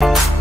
you